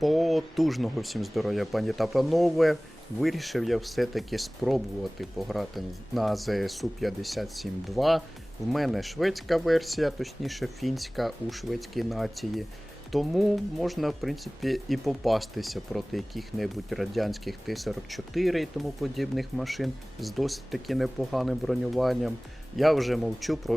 Потужного всім здоров'я, пані та панове. Вирішив я все-таки спробувати пограти на ЗСУ 57.2. В мене шведська версія, точніше фінська у шведській нації. Тому можна, в принципі, і попастися проти яких-небудь радянських Т-44 і тому подібних машин з досить таки непоганим бронюванням. Я вже мовчу про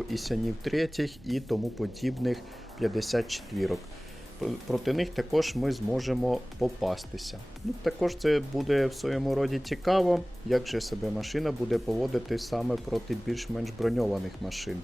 Ісянів 3 і тому подібних 54 проти них також ми зможемо попастися. Ну, також це буде в своєму роді цікаво, як же себе машина буде поводити саме проти більш-менш броньованих машин.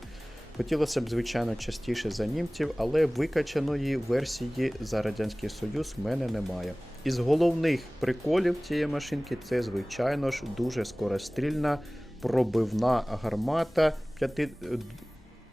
Хотілося б, звичайно, частіше за німців, але викачаної версії за Радянський Союз в мене немає. Із головних приколів цієї машинки це, звичайно ж, дуже скорострільна пробивна гармата, 5, е,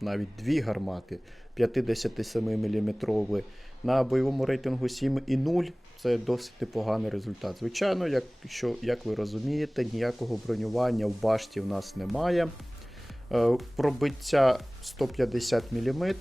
навіть дві гармати 57 мм на бойовому рейтингу 7,0 це досить непоганий результат. Звичайно, якщо, як ви розумієте, ніякого бронювання в башті в нас немає. Е, Пробиття 150 мм.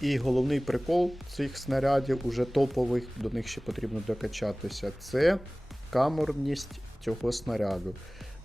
І головний прикол цих снарядів, уже топових, до них ще потрібно докачатися, це камерність цього снаряду.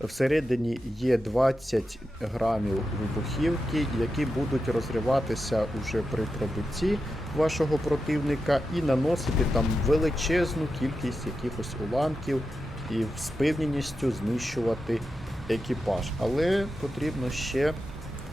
Всередині є 20 грамів вибухівки, які будуть розриватися уже при пробитті вашого противника і наносити там величезну кількість якихось уламків і з певністю знищувати екіпаж. Але потрібно ще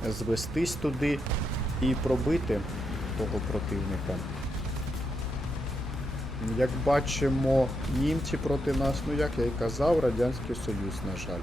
звестись туди і пробити того противника. Як бачимо, німці проти нас, ну як я і казав, Радянський Союз, на жаль.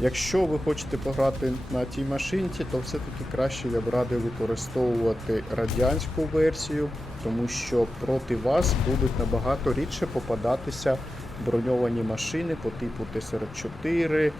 Якщо ви хочете пограти на тій машинці, то все-таки краще я б радив використовувати радянську версію, тому що проти вас будуть набагато рідше попадатися броньовані машини по типу Т-44,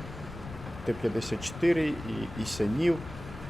Т-54 і Ісянів.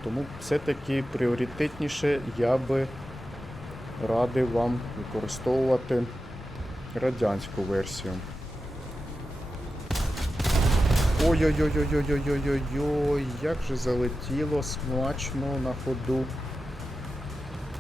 Тому все-таки пріоритетніше я би радив вам використовувати радянську версію. Ой-ой-ой-ой-ой-ой-ой-ой, як же залетіло смачно на ходу.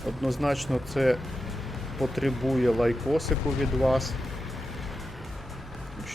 Однозначно це потребує лайкосику від вас.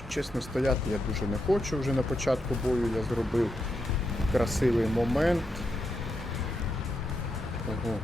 Чесно стояти я дуже не хочу. Вже на початку бою я зробив красивий момент. Ого.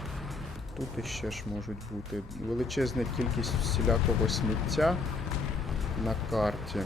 Тут іще ж можуть бути величезна кількість всілякого сміття на карті.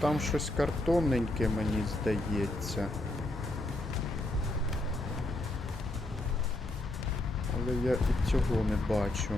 Там щось картонненьке, мені здається. Але я і цього не бачу.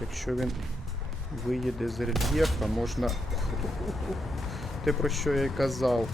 Якщо він виїде з рельєфа, можна... Те про що я й казав.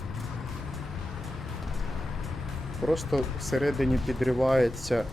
Просто всередині підривається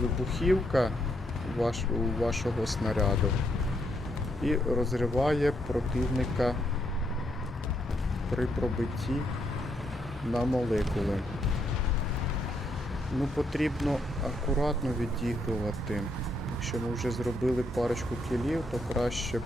вибухівка ваш, у вашого снаряду і розриває противника при пробитті на молекули. Ну, потрібно акуратно відігрувати. Якщо ми вже зробили парочку кілів, то краще б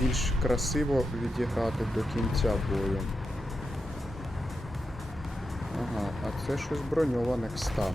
більш красиво відіграти до кінця бою. Ага, а це щось броньоване став.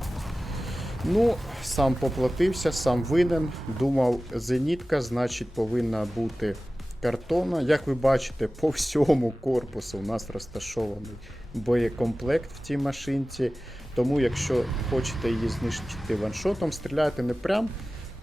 Ну, сам поплатився, сам винен. Думав, зенітка, значить, повинна бути картона. Як ви бачите, по всьому корпусу у нас розташований боєкомплект в цій машинці. Тому, якщо хочете її знищити ваншотом, стріляйте не прямо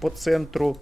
по центру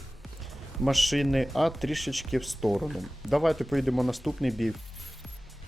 машини, а трішечки в сторону. Давайте поїдемо наступний бій.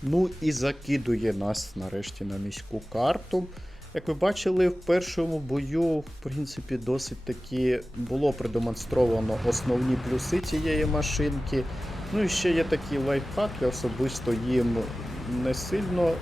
Ну і закидує нас нарешті на міську карту. Як ви бачили, в першому бою, в принципі, досить таки було продемонстровано основні плюси цієї машинки. Ну і ще є такий лайфхак, я особисто їм не сильно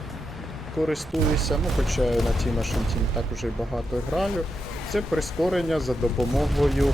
користуюся, ну хоча на цій машинці не так уже й багато граю. Це прискорення за допомогою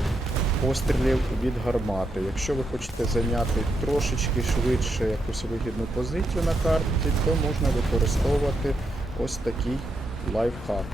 пострілів від гармати. Якщо ви хочете зайняти трошечки швидше якусь вигідну позицію на карті, то можна використовувати ось такий лайфхак.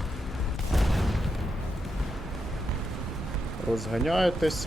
Розганяєтесь.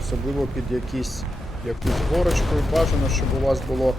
Особливо під якісь якусь горочку. Бажано, щоб у вас було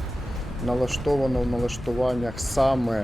налаштовано в налаштуваннях саме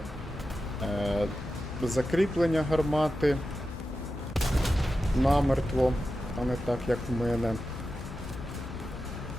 закріплення гармати намертво, а не так, як в мене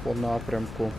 по напрямку.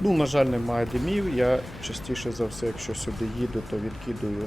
Ну, на жаль, немає димів. Я частіше за все, якщо сюди їду, то відкидую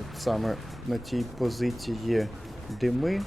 от саме на тій позиції дими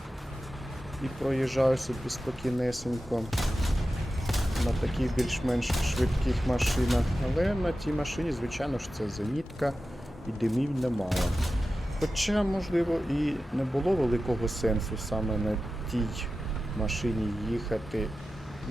і проїжджаю собі спокійнесенько на таких більш-менш швидких машинах. Але на тій машині, звичайно ж, це зенітка і димів немає. Хоча, можливо, і не було великого сенсу саме на тій машині їхати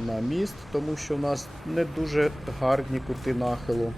на міст, тому що у нас не дуже гарні кути нахилу.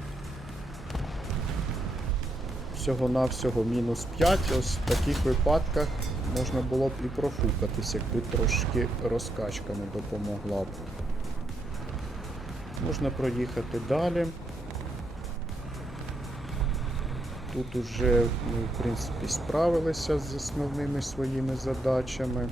Всього-навсього мінус 5. Ось в таких випадках можна було б і профукатись, якби трошки розкачка не допомогла б. Можна проїхати далі. Тут уже ми, в принципі, справилися з основними своїми задачами.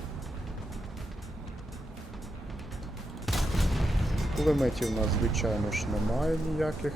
Кулеметів у нас, звичайно ж, немає ніяких.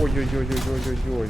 Ой-ой-ой-ой-ой-ой-ой.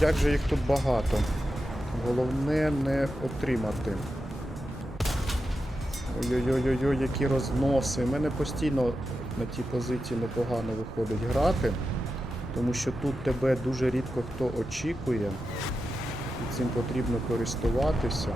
Як же їх тут багато? Головне не отримати. Ой-ой-ой-ой, які розноси. У мене постійно на тій позиції непогано виходить грати, тому що тут тебе дуже рідко хто очікує, і цим потрібно користуватися.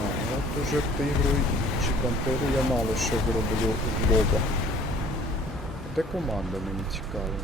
А, от уже тигру чи пантеру я мало що зроблю в лоба. Де команда мені цікаво?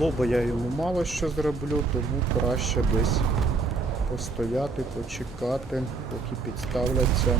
Лоба я йому мало що зроблю, тому краще десь постояти, почекати, поки підставляться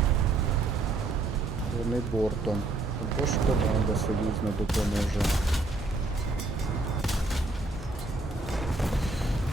вони бортом. Або ж команда союзна допоможе.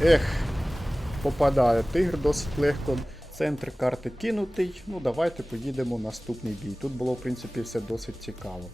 Ех, попадає тигр досить легко. Центр карти кинутий. Ну, давайте поїдемо в наступний бій. Тут було, в принципі, все досить цікаво.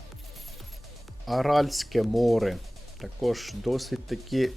Аральське море. Також досить таки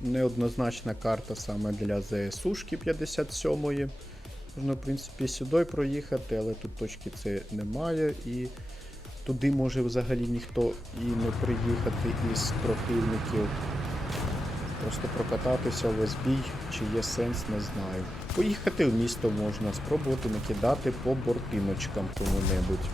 неоднозначна карта саме для ЗСУшки 57-ї. Можна, в принципі, сюди проїхати, але тут точки це немає. І туди може взагалі ніхто і не приїхати із противників. Просто прокататися весь бій, чи є сенс, не знаю. Поїхати в місто можна, спробувати накидати по бортиночкам кому-небудь.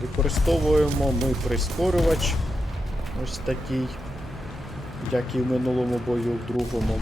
Використовуємо ми прискорювач. Ось такий, як і в минулому бою, в другому.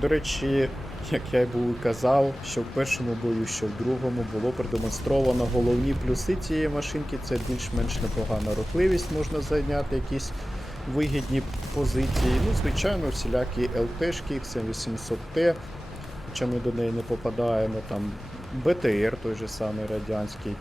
До речі, як я й був і казав, що в першому бою, що в другому було продемонстровано головні плюси цієї машинки. Це більш-менш непогана рухливість, можна зайняти якісь вигідні позиції. Ну, звичайно, всілякі ЛТшки, XM800T, хоча ми до неї не попадаємо, там БТР той же самий радянський.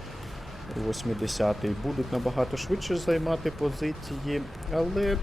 80-й будуть набагато швидше займати позиції, але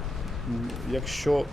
якщо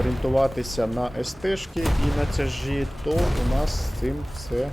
орієнтуватися на СТшки і на тяжі, то у нас з цим все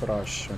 краще,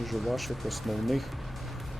ніж у ваших основних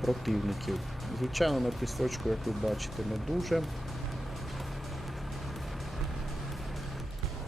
противників. Звичайно, на пісочку, як ви бачите, не дуже.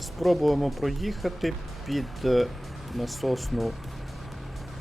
Спробуємо проїхати під е, насосну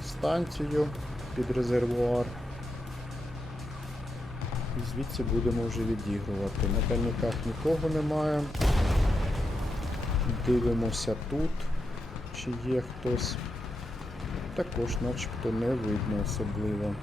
станцію під резервуар. Звідси будемо вже відігрувати. На дальниках нікого немає. Дивимося тут, чи є хтось. Також начебто не видно особливо.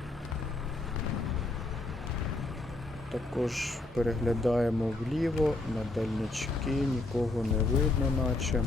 Також переглядаємо вліво, на дальнички, нікого не видно, наче.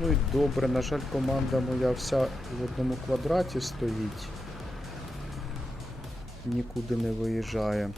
Ну і добре, на жаль, команда моя вся в одному квадраті стоїть. Нікуди не виїжджає.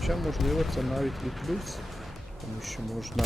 Хоча, можливо, це навіть і плюс, тому що можна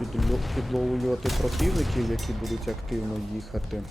підло- підловлювати противників, які будуть активно їхати.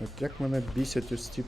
От як мене бісять ось ці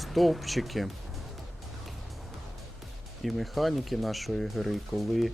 стовпчики і механіки нашої гри, коли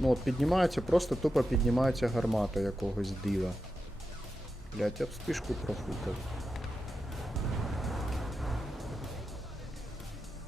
Ну от піднімається, просто тупо піднімається гармата якогось дива. Блять, я б спишку профукав.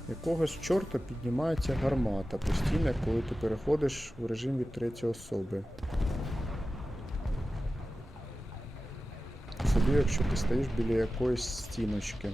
Якогось чорта піднімається гармата постійно, коли ти переходиш в режим від третьої особи. Особливо, якщо ти стоїш біля якоїсь стіночки.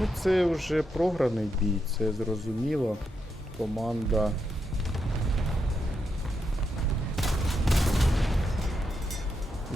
Ну, це вже програний бій, це зрозуміло. Команда.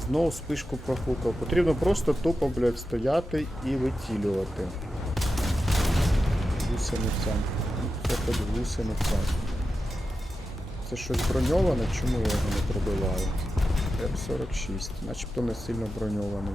Знову спишку профукав. Потрібно просто тупо, блядь, стояти і вицілювати. Гусениця. Це хоч гусениця. Це щось броньоване, чому я його не пробиваю? Р-46, начебто не сильно броньований.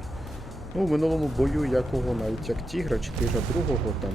Ну, в минулому бою якого навіть як тігра чи тигра другого там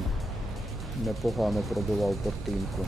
непогано пробивав бортинку.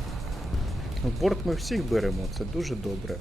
Ну, Борт ми всіх беремо, це дуже добре.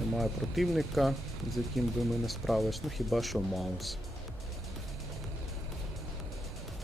Немає противника, з яким би ми не справились, ну хіба що Маус.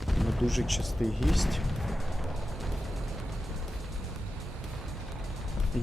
Не дуже частий гість.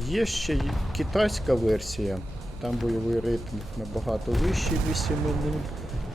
Є ще китайська версія. Там бойовий рейтинг набагато вищий 8.0,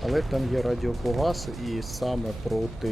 але там є радіопогас і саме проти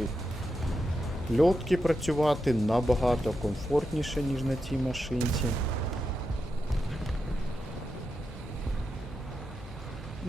льотки працювати набагато комфортніше, ніж на цій машинці.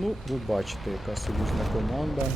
Ну, ви бачите, яка союзна команда.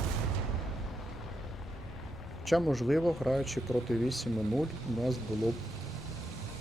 Хоча, можливо, граючи проти 8.0, у нас було б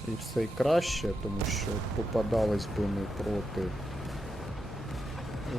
і все й краще, тому що попадались би ми проти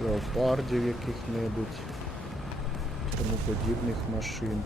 леопардів яких-небудь, тому подібних машин.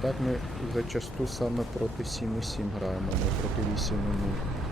Так ми зачасту саме проти 7.7 граємо, а не проти 8.0.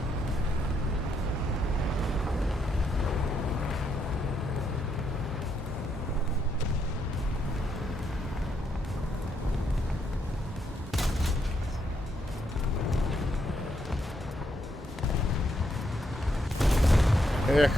Ех,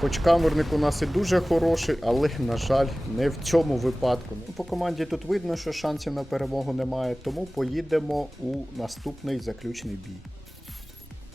хоч камерник у нас і дуже хороший, але, на жаль, не в цьому випадку. Ну, По команді тут видно, що шансів на перемогу немає, тому поїдемо у наступний заключний бій.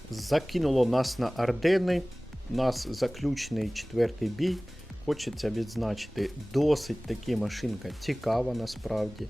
Закинуло нас на Ардени. У нас заключний четвертий бій. Хочеться відзначити, досить таки машинка цікава насправді.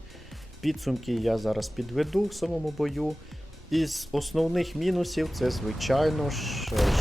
Підсумки я зараз підведу в самому бою. Із основних мінусів це, звичайно ж,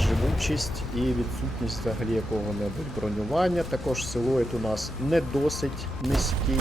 живучість і відсутність взагалі якого-небудь бронювання. Також силует у нас не досить низький,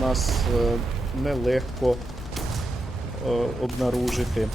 нас е, нелегко е, обнаружити.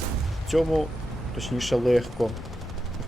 В цьому, точніше, легко.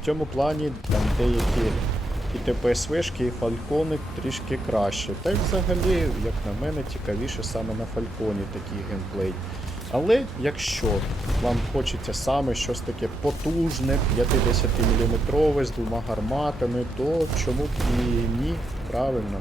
В цьому плані там деякі і ТПСВшки, і фалькони трішки краще. Та й взагалі, як на мене, цікавіше саме на фальконі такий геймплей. Але якщо вам хочеться саме щось таке потужне, 50-мм з двома гарматами, то чому б і ні, правильно.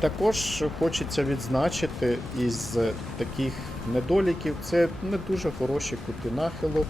Також хочеться відзначити із таких недоліків, це не дуже хороші кути нахилу.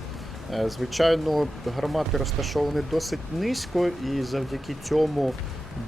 Е, Звичайно, гармати розташовані досить низько, і завдяки цьому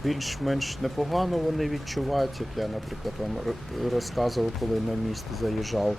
більш-менш непогано вони відчувають, як я, наприклад, вам розказував, коли на міст заїжджав.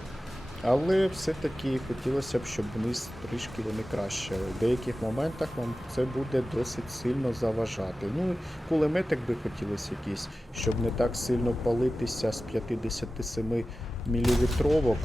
Але все-таки хотілося б, щоб вниз трішки вони краще. В деяких моментах вам це буде досить сильно заважати. Ну, кулеметик би хотілося якийсь, щоб не так сильно палитися з 57 мм.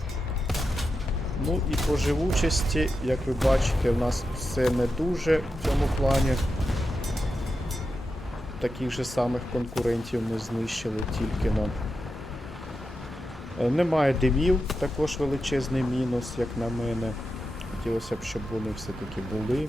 Ну і по живучості, як ви бачите, в нас все не дуже в цьому плані. Таких же самих конкурентів ми знищили тільки на. Е, Немає димів, також величезний мінус, як на мене. Хотілося б, щоб вони все-таки були.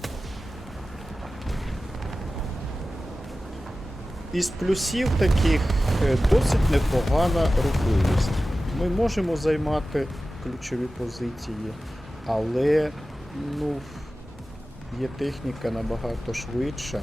Із плюсів таких е, досить непогана рухливість. Ми можемо займати ключові позиції, але ну, є техніка набагато швидша,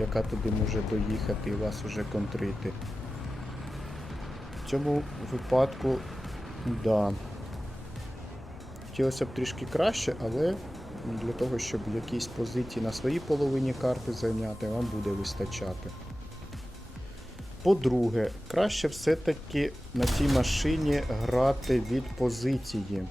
яка туди може доїхати і вас уже контрити. В цьому випадку, да. Хотілося б трішки краще, але для того, щоб якісь позиції на своїй половині карти зайняти, вам буде вистачати. По-друге, краще все-таки на цій машині грати від позиції,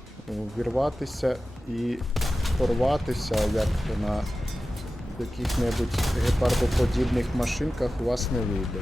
вірватися і порватися, як на яких-небудь гепардоподібних машинках у вас не вийде.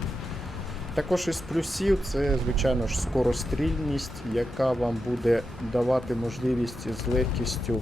Також із плюсів це, звичайно ж, скорострільність, яка вам буде давати можливість з легкістю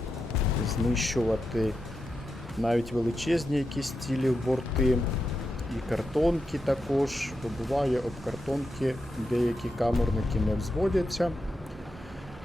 знищувати навіть величезні якісь цілі в борти. І картонки також, бо буває об картонки деякі камерники не взводяться.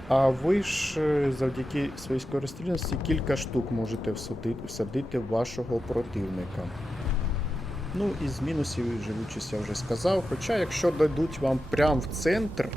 А ви ж е, завдяки своїй скорострільності кілька штук можете всадити, всадити вашого противника. Ну і з мінусів живучість я вже сказав. Хоча якщо дадуть вам прямо в центр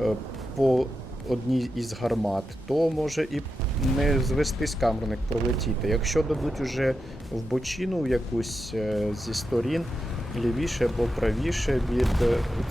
е, по одній із гармат, то може і не звестись камерник пролетіти. Якщо дадуть уже в бочину якусь е, зі сторін, лівіше або правіше від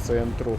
центру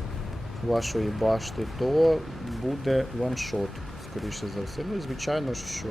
вашої башти, то буде ваншот, скоріше за все. Ну звичайно, що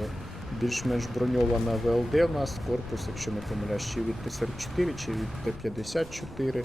більш-менш броньована ВЛД в нас корпус, якщо не помиляюсь, чи від Т-44, чи від Т-54.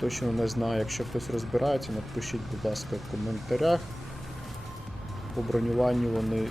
Точно не знаю. Якщо хтось розбирається, напишіть, будь ласка, в коментарях. По бронюванню вони,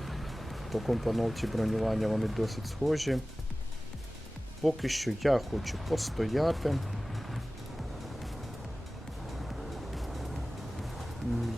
по компоновці бронювання вони досить схожі. Поки що я хочу постояти.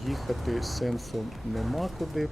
Їхати сенсу нема куди.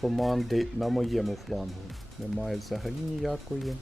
Команди на моєму флангу немає взагалі ніякої.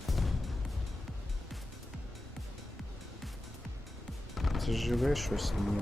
Це живе щось ні.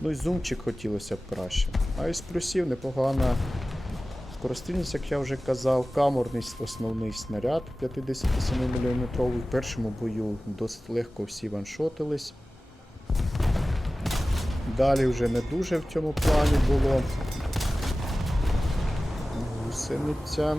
Ну і зумчик хотілося б краще. А із плюсів непогана скорострільність, як я вже казав, камерний основний снаряд 57 мм. В першому бою досить легко всі ваншотились. Далі вже не дуже в цьому плані було. Гусениця.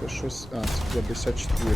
Це щось. А, це 54.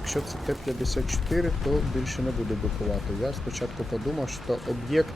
Якщо це Т-54, то більше не буду бикувати. Я спочатку подумав, що об'єкт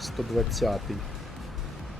120,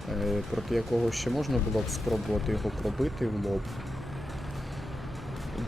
е, проти якого ще можна було б спробувати його пробити в лоб.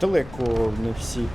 Далеко не всі.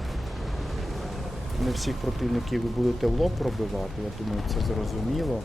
Не всіх противників ви будете в лоб пробивати, я думаю, це зрозуміло.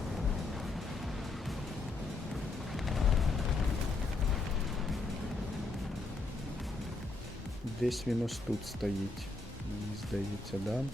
Десь він ось тут стоїть. Мені здається, да?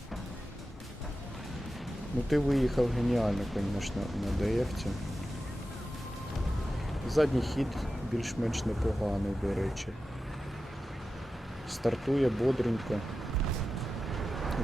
Ну ти виїхав геніально, звісно, на ДФ. Задній хід більш-менш непоганий, до речі. Стартує бодренько.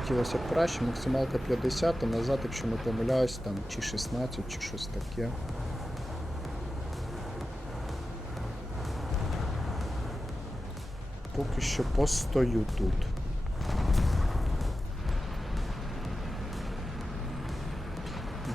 Хотілося б краще, максималка 50, а назад, якщо не помиляюсь, там чи 16, чи щось таке. Поки що постою тут.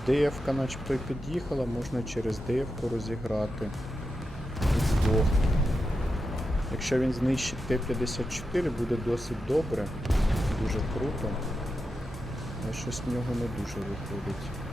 ДФ-ка начебто й під'їхала, можна через ДФ-ку розіграти. Вдвох. Якщо він знищить Т-54, буде досить добре. Дуже круто. Але щось в нього не дуже виходить.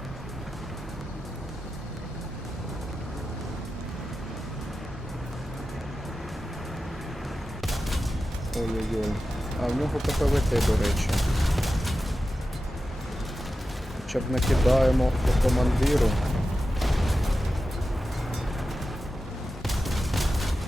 Ой-ой-ой. А в нього КПВТ, до речі. Хоча б накидаємо по командиру.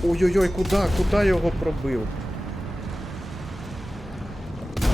Ой-ой-ой, куди? Куди його пробив?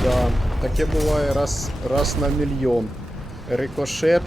Да, таке буває раз, раз на мільйон. Рикошет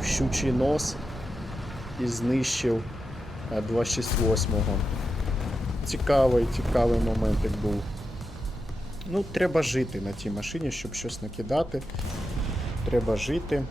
в щучий нос і знищив е, 268-го. Цікавий, цікавий моментик був. Ну, треба жити на тій машині, щоб щось накидати. Треба жити.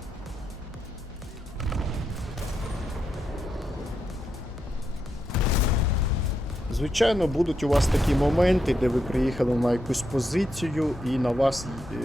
Звичайно, будуть у вас такі моменти, де ви приїхали на якусь позицію і на вас е,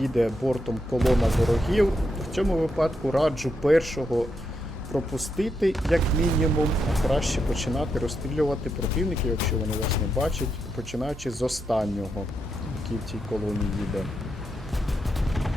їде бортом колона ворогів. В цьому випадку раджу першого пропустити, як мінімум, а краще починати розстрілювати противників, якщо вони вас не бачать, починаючи з останнього, який в цій колоні їде.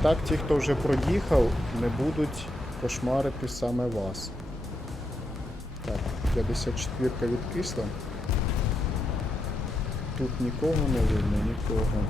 Так, ті, хто вже проїхав, не будуть кошмарити саме вас. Так, 54-ка відкисла. Тут нікого не видно, нікого.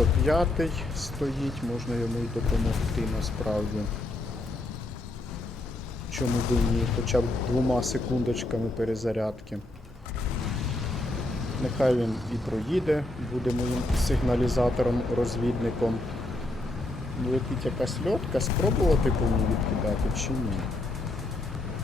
105 стоїть, можна йому й допомогти насправді. Чому б ні, хоча б двома секундочками перезарядки. Нехай він і проїде, буде моїм сигналізатором-розвідником. Летить якась льотка, спробувати по ній відкидати чи ні?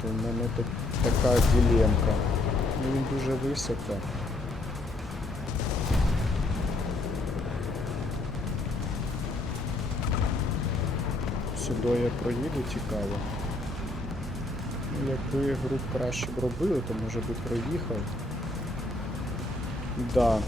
То в мене тут така ділемка. Ну він дуже високо. Сюди я проїду цікаво. Ну, якби гру краще б робили, то може би проїхав. Да,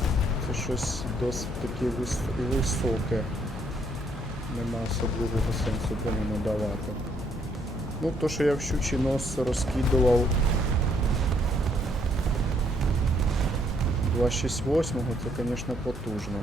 це щось досить вис- високе. Нема особливого сенсу по ньому давати. Ну, то, що я в щучий нос розкидував 268, це, звісно, потужно.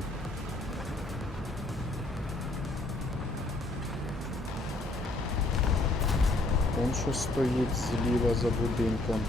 Он що стоїть зліва за будинком.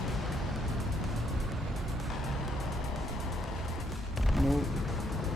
Ну,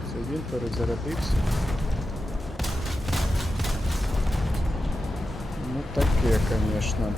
це він перезарядився. Ну таке, звісно.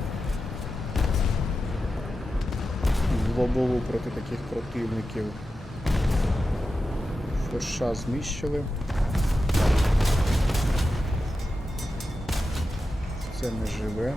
В лобову проти таких противників. Форша знищили. Це не живе.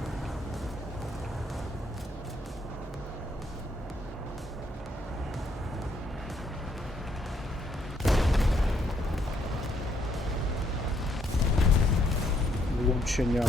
Влучення.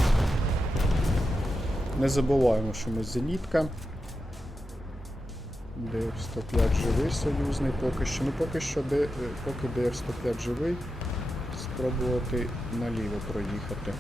Не що ми зенітка. ДР-105 живий союзний поки що. Ну поки що Д... е, поки ДР-105 живий. Спробувати наліво проїхати.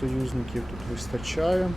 Союзників тут вистачає.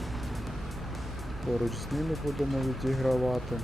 Поруч з ними будемо відігравати.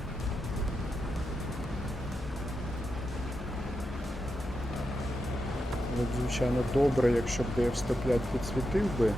Було б, звичайно, добре, якщо б ДФ-105 підсвітив би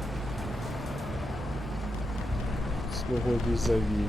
свого візаві.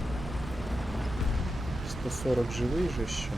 140 живий же ще.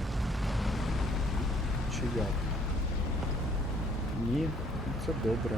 Чи як? Ні, ну це добре.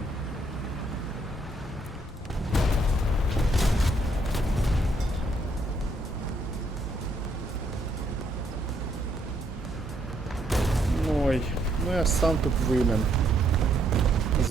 Ой, ну я сам тут винен.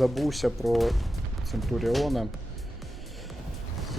Забувся про Центуріона.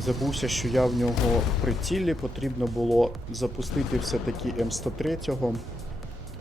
Забувся, що я в нього при тілі потрібно було запустити все-таки М103.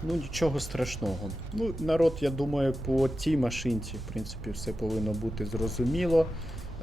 Ну, нічого страшного. Ну, народ, я думаю, по тій машинці, в принципі, все повинно бути зрозуміло.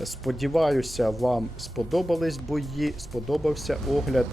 Сподіваюся, вам сподобались бої, сподобався огляд.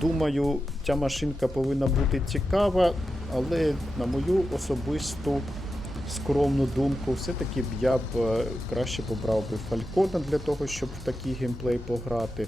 Думаю, ця машинка повинна бути цікава, але на мою особисту скромну думку, все-таки б я б е, краще побрав би Фалькона для того, щоб в такий геймплей пограти,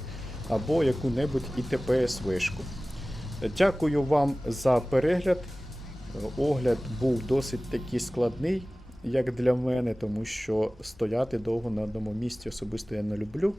або яку-небудь ІТП-СВшку. Дякую вам за перегляд. Огляд був досить таки складний, як для мене, тому що стояти довго на одному місці особисто я не люблю.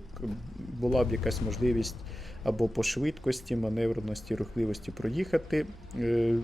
Була б якась можливість або по швидкості, маневреності, рухливості проїхати е,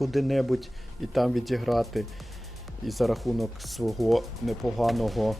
куди-небудь і там відіграти. І за рахунок свого непоганого,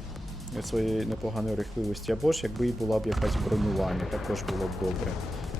своєї непоганої рухливості, або ж якби і була б якась бронювання, також було б добре.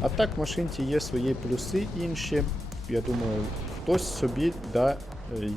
А так в машинці є свої плюси інші. Я думаю, хтось собі да, е,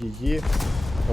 її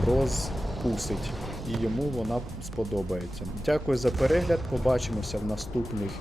розкусить. І йому вона сподобається. Дякую за перегляд. Побачимося в наступних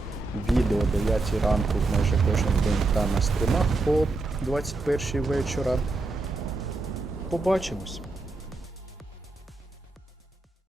відео 9 ранку майже кожен день та на стрімах 21 вечора. Побачимось.